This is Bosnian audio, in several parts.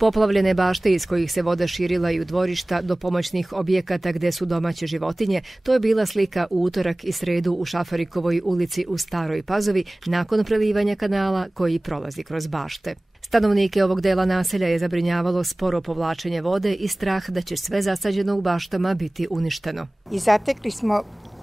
Poplavljene bašte iz kojih se voda širila i u dvorišta do pomoćnih objekata gde su domaće životinje, to je bila slika u utorak i sredu u Šafarikovoj ulici u Staroj Pazovi nakon prelivanja kanala koji prolazi kroz bašte. Stanovnike ovog dela naselja je zabrinjavalo sporo povlačenje vode i strah da će sve zasađeno u baštama biti uništeno. I zatekli smo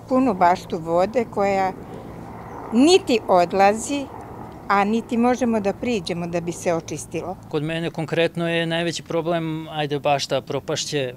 punu baštu vode koja niti odlazi, a niti možemo da priđemo da bi se očistilo. Kod mene konkretno je najveći problem, ajde bašta propašće,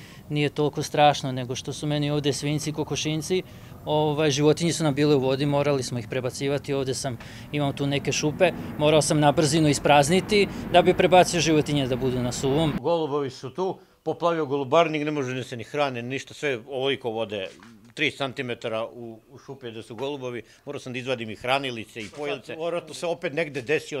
nije toliko strašno nego što su meni ovde svinci i kokošinci. Ovaj, životinji su nam bile u vodi, morali smo ih prebacivati, ovde sam, imam tu neke šupe, morao sam na brzinu isprazniti da bi prebacio životinje da budu na suvom. Golubovi su tu, poplavio golubarnik, ne može ne se ni hrane, ništa, sve ovoliko vode 3 cm u, u šupe da su golubovi, morao sam da izvadim i hranilice i pojelice. Vjerojatno se opet negde desio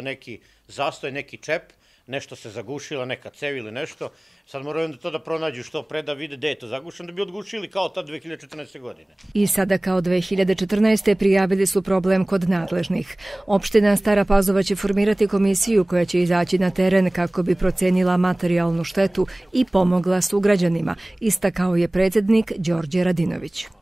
neki zastoj, neki čep, nešto se zagušila, neka cev ili nešto. Sad moraju onda to da pronađu što pre da vide gde je to zagušeno, da bi odgušili kao ta 2014. godine. I sada kao 2014. prijavili su problem kod nadležnih. Opština Stara Pazova će formirati komisiju koja će izaći na teren kako bi procenila materijalnu štetu i pomogla su građanima, istakao je predsjednik Đorđe Radinović.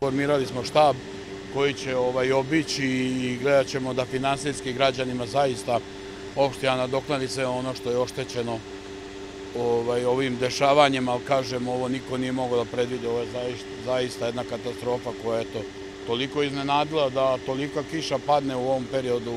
Formirali smo štab koji će ovaj obići i gledat ćemo da finansijski građanima zaista opština nadoknadi se ono što je oštećeno ovaj, ovim dešavanjem, ali kažem, ovo niko nije mogo da predvide, ovo je zaista jedna katastrofa koja je to toliko iznenadila da tolika kiša padne u ovom periodu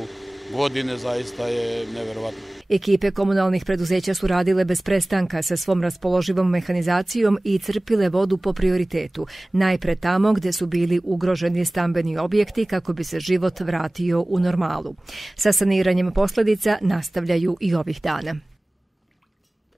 godine, zaista je neverovatno. Ekipe komunalnih preduzeća su radile bez prestanka sa svom raspoloživom mehanizacijom i crpile vodu po prioritetu, najpre tamo gde su bili ugroženi stambeni objekti kako bi se život vratio u normalu. Sa saniranjem posljedica nastavljaju i ovih dana.